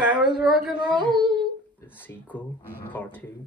That was rock and roll. the sequel, part two.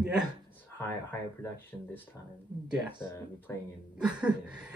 Yeah. It's high higher production this time. Yes. So we're playing in.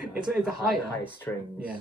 in, It's- it's a high, higher. high strings. Yeah.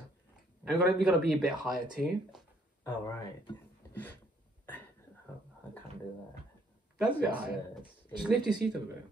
And we gotta we gotta be a bit higher too. Oh right. Oh, I can't do that. That's a bit It's, higher. uh, it's Just lift your seat a bit.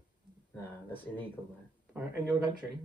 No, that's illegal, man. Alright, in your country.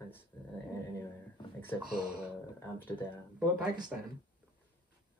That's uh, a- anywhere except for uh, Amsterdam. What about Pakistan?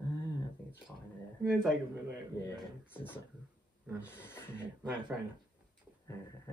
Uh, I think it's fine. Yeah. It's like a bit like, Yeah. It's, it's like, Okay. Right, fair enough. uh,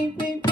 I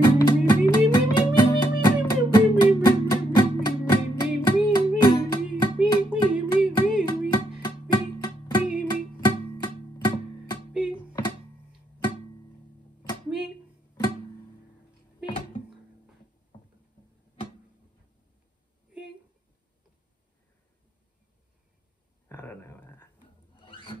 don't know. uh,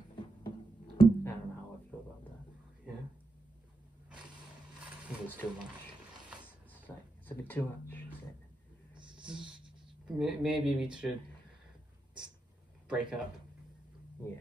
I don't know how I feel about that. Yeah. I think it's too much. It's, it's like it's a bit too much. Is it? Maybe we should break up. Yeah.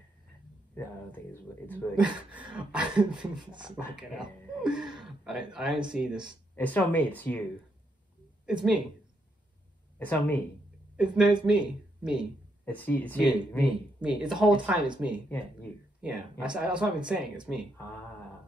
Yeah, I don't think it's it's working. I don't think it's working out. Yeah. I, I don't see this. It's not me. It's you. It's me. It's not me. It's no, it's me. Me. It's you. It's Me. you. Me. Me. It's the whole time. It's me. Yeah, you. Yeah. Yeah. That's, that's what I've been saying. It's me. Ah,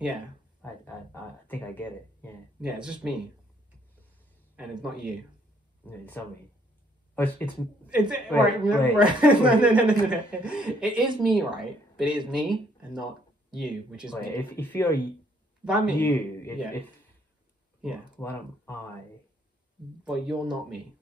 Yeah. I, I, I think I get it. Yeah. Yeah. It's just me. And it's not you. No, it's not me. Oh, it's, it's It's Wait, right, wait, right. wait. no, no, no, no, no. It is me, right? But it is me and not you, which is wait, me. if if you're y- If you, if, Yeah. if yeah, what am I? but you're not me.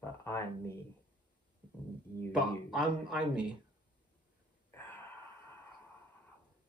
But I'm me. You, But you. I'm I'm me.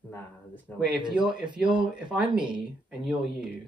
Nah, there's no. Wait, if you're if you're if I'm me and you're you,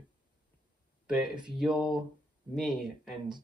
but if you're me and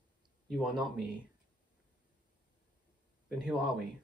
you are not me, then who are we?